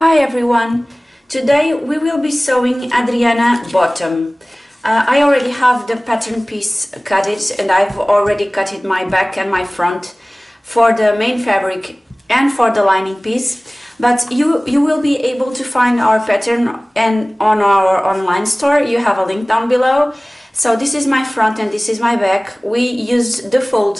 Hi everyone! Today we will be sewing Adriana bottom. Uh, I already have the pattern piece cutted and I've already cutted my back and my front for the main fabric and for the lining piece. But you you will be able to find our pattern and on our online store. You have a link down below. So this is my front and this is my back. We used the fold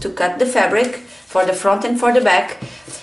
to cut the fabric for the front and for the back.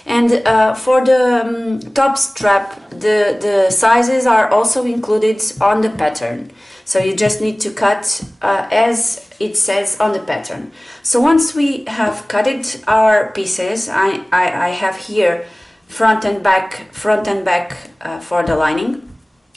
And uh, for the um, top strap the the sizes are also included on the pattern. So you just need to cut uh, as it says on the pattern. So once we have cutted our pieces I, I, I have here front and back front and back uh, for the lining.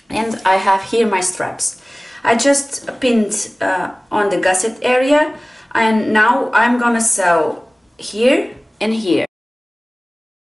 And I have here my straps. I just pinned uh, on the gusset area and now I'm gonna sew here and here.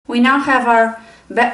We now have our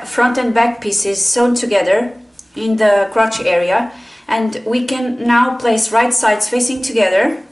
front and back pieces sewn together in the crotch area and we can now place right sides facing together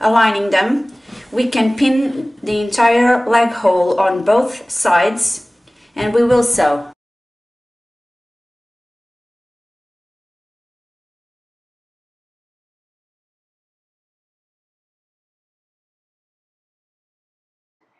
aligning them. We can pin the entire leg hole on both sides and we will sew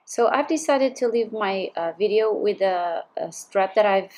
So I've decided to leave my uh, video with a, a, strap that I've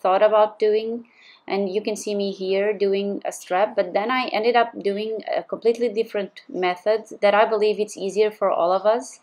thought about doing and you can see me here doing a strap but then I ended up doing a completely different method that I believe it's easier for all of us.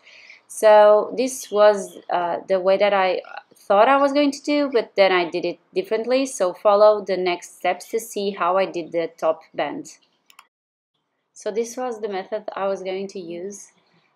So this was uh, the way that I thought I was going to do but then I did it differently so follow the next steps to see how I did the top band. So this was the method I was going to use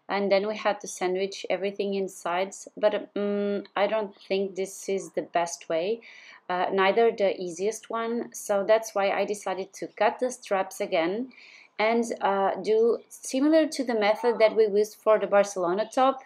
and then we had to sandwich everything inside but um, I don't think this is the best way uh, neither the easiest one so that's why I decided to cut the straps again and uh, do similar to the method that we used for the Barcelona top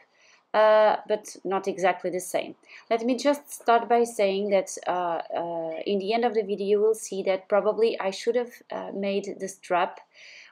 uh, but not exactly the same. Let me just start by saying that uh, uh, in the end of the video you will see that probably I should have uh, made the strap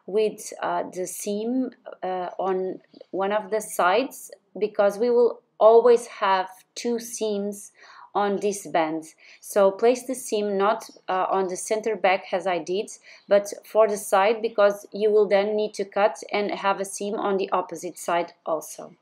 with uh, the seam uh, on one of the sides because we will always have two seams on this band. So place the seam not uh, on the center back as I did, but for the side because you will then need to cut and have a seam on the opposite side also.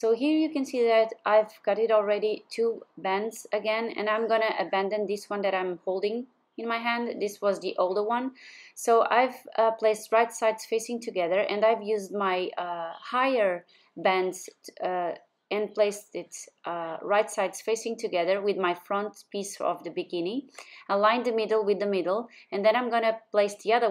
So here you can see that I've cut it already two bands again and I'm gonna abandon this one that I'm holding in my hand. This was the older one. So I've uh, placed right sides facing together and I've used my uh, higher bands uh, and placed it uh, right sides facing together with my front piece of the bikini. Align the middle with the middle and then I'm gonna place the other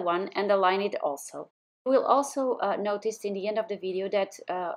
one and align it also. Will also uh, notice in the end of the video that uh,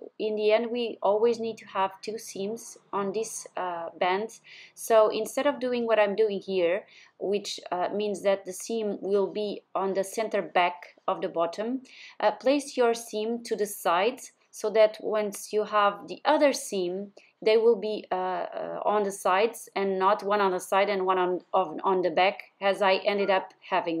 in the end we always need to have two seams on this uh, band. So instead of doing what I'm doing here which uh, means that the seam will be on the center back of the bottom uh, place your seam to the sides so that once you have the other seam they will be uh, uh, on the sides and not one on the side and one on, on, on the back as I ended up having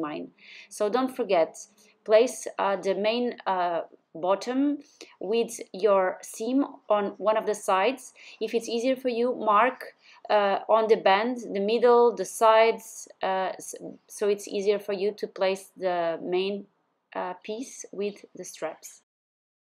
mine. So don't forget place uh, the main uh, bottom with your seam on one of the sides. If it's easier for you mark uh, on the band the middle the sides uh, so it's easier for you to place the main uh, piece with the straps.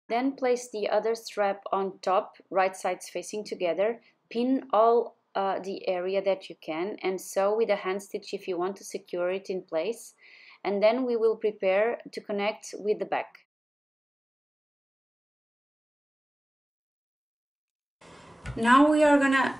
Then place the other strap on top right sides facing together. Pin all uh, the area that you can and sew with a hand stitch if you want to secure it in place and then we will prepare to connect with the back. Now we are gonna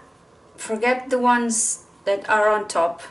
forget the ones that are on top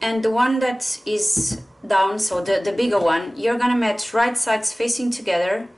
and the one that is down, so the, the bigger one, you're gonna match right sides facing together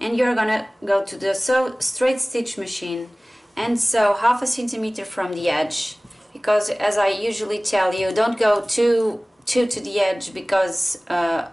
and you're gonna go to the sew straight stitch machine and sew half a centimeter from the edge because as I usually tell you don't go too too to the edge because uh,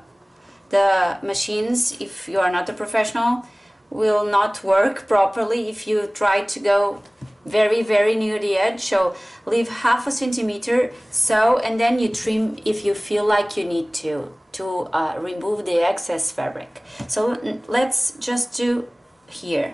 the machines if you are not a professional will not work properly if you try to go very very near the edge. So leave half a centimeter so and then you trim if you feel like you need to to uh, remove the excess fabric. So let's just do here.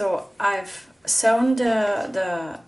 So I've sewn the the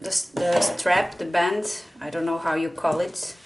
the, the strap, the band, I don't know how you call it.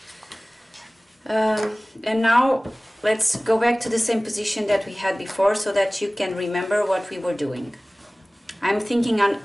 Um, and now let's go back to the same position that we had before so that you can remember what we were doing. I'm thinking on,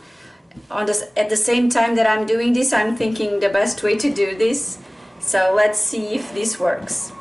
on this, at the same time that I'm doing this, I'm thinking the best way to do this. So let's see if this works.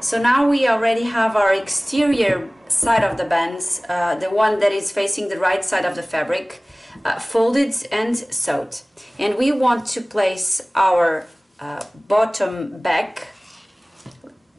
So now we already have our exterior side of the bands, uh, the one that is facing the right side of the fabric, uh, folded and sewed. And we want to place our uh, bottom back,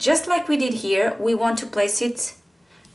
just like we did here, we want to place it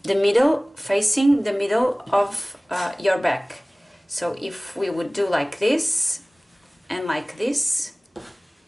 the middle, facing the middle of uh, your back. So if we would do like this and like this,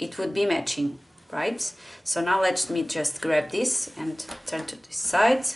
it would be matching right? So now let me just grab this and turn to this side.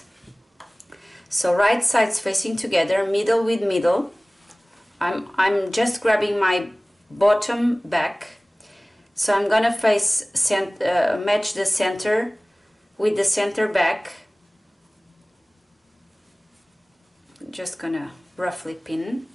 So right sides facing together, middle with middle. I'm, I'm just grabbing my bottom back. So I'm gonna face, cent, uh, match the center with the center back. Just gonna roughly pin.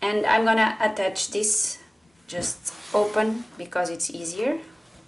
And I'm gonna attach this just open because it's easier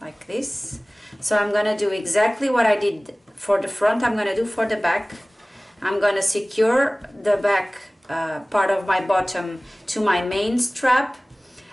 like this so I'm gonna do exactly what I did for the front I'm gonna do for the back I'm gonna secure the back uh, part of my bottom to my main strap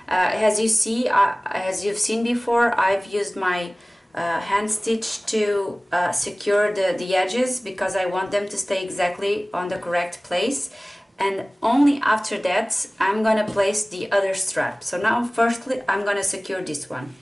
uh, as you see uh, as you've seen before I've used my uh, hand stitch to uh, secure the, the edges because I want them to stay exactly on the correct place. And only after that I'm gonna place the other strap. So now firstly I'm gonna secure this one.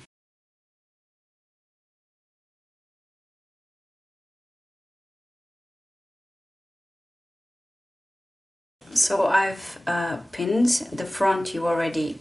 So I've uh, pinned the front you already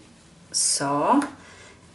saw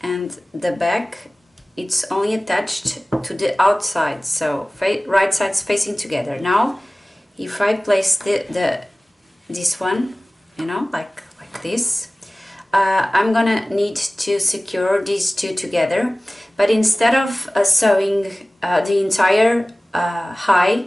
and the back it's only attached to the outside so right sides facing together. Now if I place the, the this one you know like like this uh, I'm gonna need to secure these two together. But instead of uh, sewing uh, the entire uh, high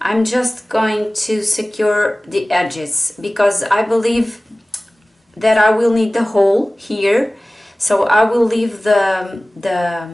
I'm just going to secure the edges because I believe that I will need the hole here so I will leave the, the,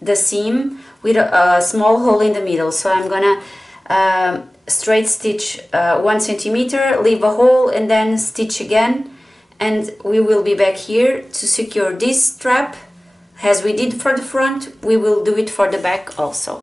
the seam with a, a small hole in the middle. So I'm gonna uh, straight stitch uh, one centimeter leave a hole and then stitch again. And we will be back here to secure this strap as we did for the front. We will do it for the back also.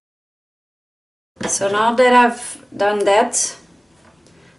So now that I've done that,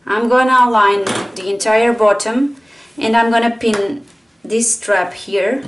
I'm gonna align the entire bottom and I'm gonna pin this strap here.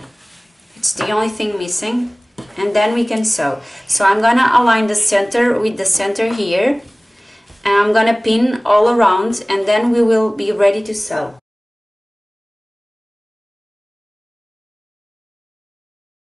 It's the only thing missing and then we can sew. So I'm gonna align the center with the center here and I'm gonna pin all around and then we will be ready to sew.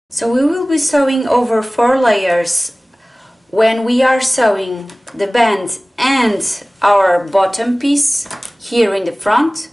So we will be sewing over four layers when we are sewing the band and our bottom piece here in the front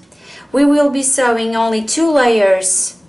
we will be sewing only two layers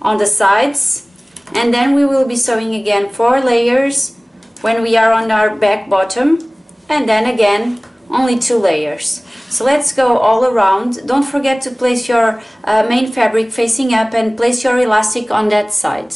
on the sides and then we will be sewing again four layers when we are on our back bottom and then again only two layers. So let's go all around. Don't forget to place your uh, main fabric facing up and place your elastic on that side.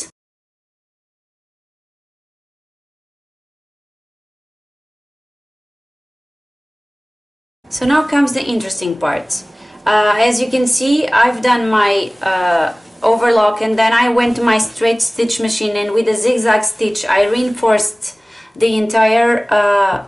So now comes the interesting part. Uh, as you can see, I've done my uh, overlock and then I went to my straight stitch machine and with a zigzag stitch I reinforced the entire uh,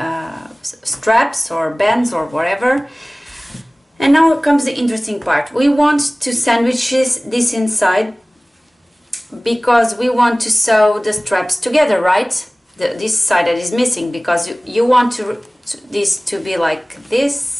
uh straps or bands or whatever. And now comes the interesting part. We want to sandwich this inside because we want to sew the straps together, right? The, this side that is missing because you, you want to this to be like this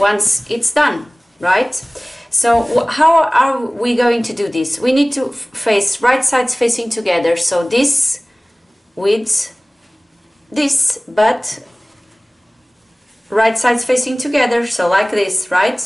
once it's done, right? So how are we going to do this? We need to face right sides facing together. So this with this, but right sides facing together. So like this, right?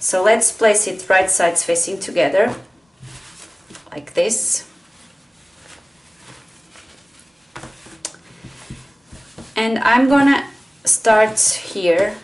So let's place it right sides facing together like this. and I'm gonna start here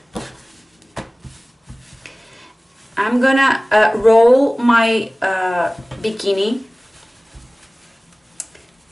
I'm gonna uh, roll my uh, bikini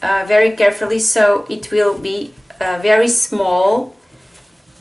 uh, very carefully so it will be a very small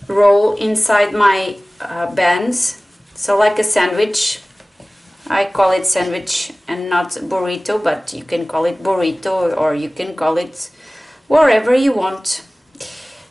roll inside my uh, bands. So like a sandwich. I call it sandwich and not burrito but you can call it burrito or you can call it wherever you want.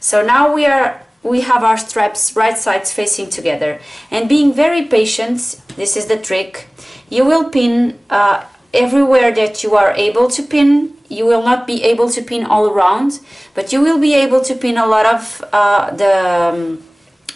So now we are we have our straps right sides facing together. And being very patient this is the trick. You will pin uh, everywhere that you are able to pin. You will not be able to pin all around but you will be able to pin a lot of uh, the um,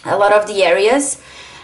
a lot of the areas.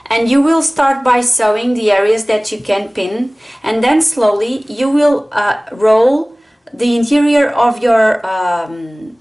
And you will start by sewing the areas that you can pin. And then slowly you will uh, roll the interior of your um,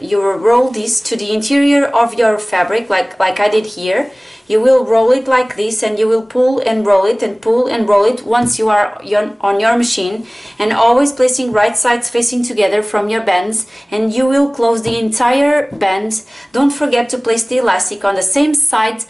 you will roll this to the interior of your fabric like like I did here. You will roll it like this and you will pull and roll it and pull and roll it once you are on your machine. And always placing right sides facing together from your bands and you will close the entire band don't forget to place the elastic on the same side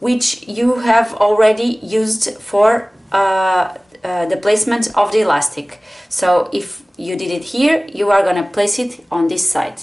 which you have already used for uh, uh, the placement of the elastic. So if you did it here you are going to place it on this side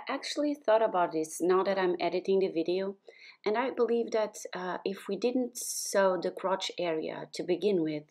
I actually thought about this now that I'm editing the video and I believe that uh, if we didn't sew the crotch area to begin with,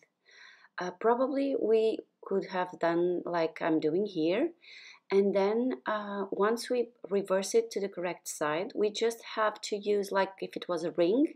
uh, probably we could have done like I'm doing here and then uh, once we reverse it to the correct side, we just have to use like if it was a ring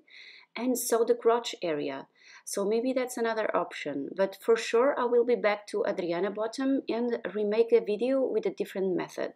and sew the crotch area. So maybe that's another option, but for sure I will be back to Adriana bottom and remake a video with a different method.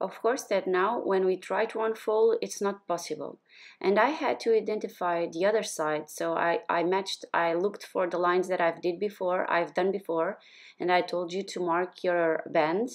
Of course that now when we try to unfold it's not possible. And I had to identify the other side so I, I matched, I looked for the lines that I've did before, I've done before and I told you to mark your band.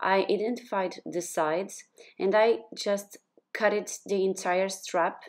I identified the sides and I just cut it the entire strap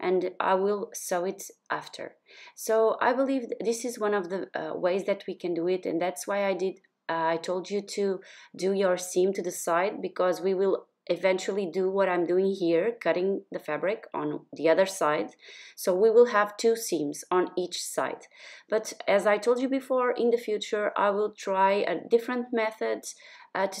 and I will sew it after. So I believe this is one of the uh, ways that we can do it and that's why I did I told you to do your seam to the side because we will eventually do what I'm doing here, cutting the fabric on the other side. So we will have two seams on each side. But as I told you before, in the future, I will try a different methods uh, to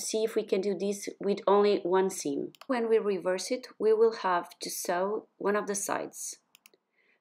see if we can do this with only one seam. When we reverse it, we will have to sew one of the sides.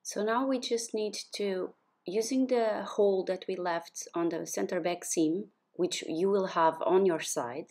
So now we just need to, using the hole that we left on the center back seam, which you will have on your side,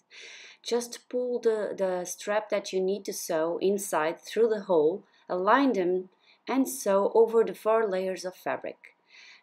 just pull the, the strap that you need to sew inside through the hole, align them and sew over the four layers of fabric.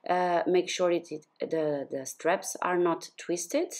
Uh, make sure it, it, the, the straps are not twisted,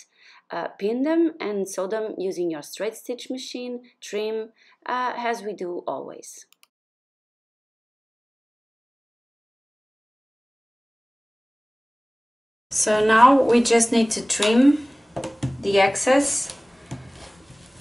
uh, pin them and sew them using your straight stitch machine, trim, uh, as we do always. So now we just need to trim the excess.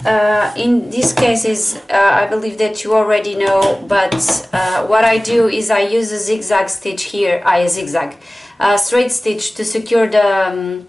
Uh, in these cases, uh, I believe that you already know, but uh, what I do is I use a zigzag stitch here, I a zigzag, a straight stitch to secure the, um,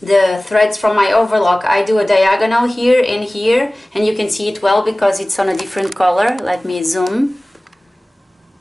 the threads from my overlock. I do a diagonal here and here, and you can see it well because it's on a different color. Let me zoom.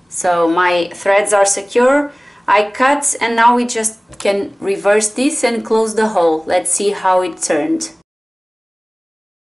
So my threads are secure. I cut and now we just can reverse this and close the hole. Let's see how it turned.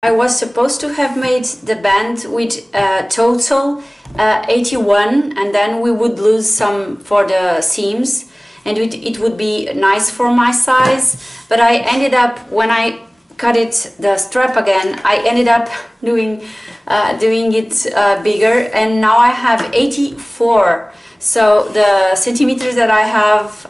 I was supposed to have made the band with uh, total uh, 81 and then we would lose some for the seams and it, it would be nice for my size but I ended up when I cut it the strap again I ended up doing uh, doing it uh, bigger. And now I have 84 so the centimeters that I have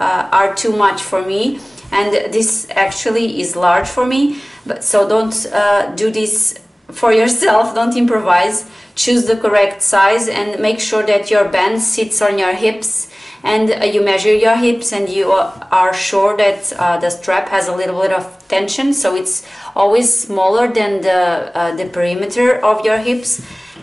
uh, are too much for me. And this actually is large for me. But so don't uh, do this for yourself. Don't improvise. Choose the correct size and make sure that your band sits on your hips and uh, you measure your hips and you are sure that uh, the strap has a little bit of tension so it's always smaller than the, uh, the perimeter of your hips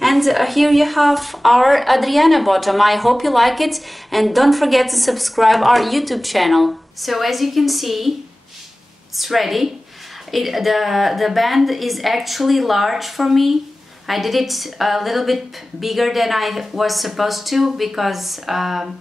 and uh, here you have our Adriana bottom. I hope you like it and don't forget to subscribe our YouTube channel. So as you can see, it's ready. It, the, the band is actually large for me. I did it a little bit bigger than I was supposed to because um,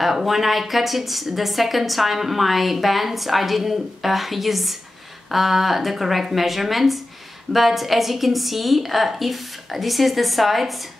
uh, when I cut it the second time my band I didn't uh, use uh, the correct measurements. But as you can see uh, if this is the sides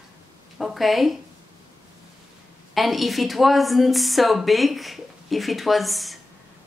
okay. And if it wasn't so big if it was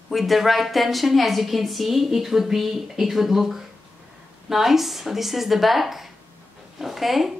with the right tension as you can see it would be it would look nice. So this is the back okay.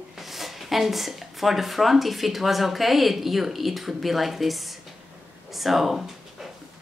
And for the front if it was okay it, you it would be like this so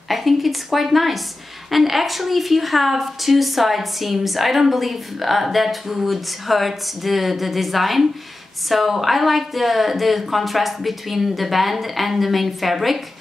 I think it's quite nice. And actually if you have two side seams I don't believe uh, that would hurt the the design. So I like the the contrast between the band and the main fabric.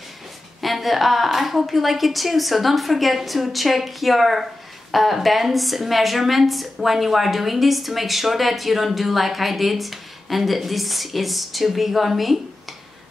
And uh, I hope you like it too. So don't forget to check your uh, bands measurements when you are doing this to make sure that you don't do like I did and this is too big on me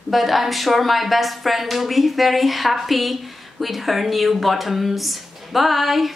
but I'm sure my best friend will be very happy with her new bottoms. Bye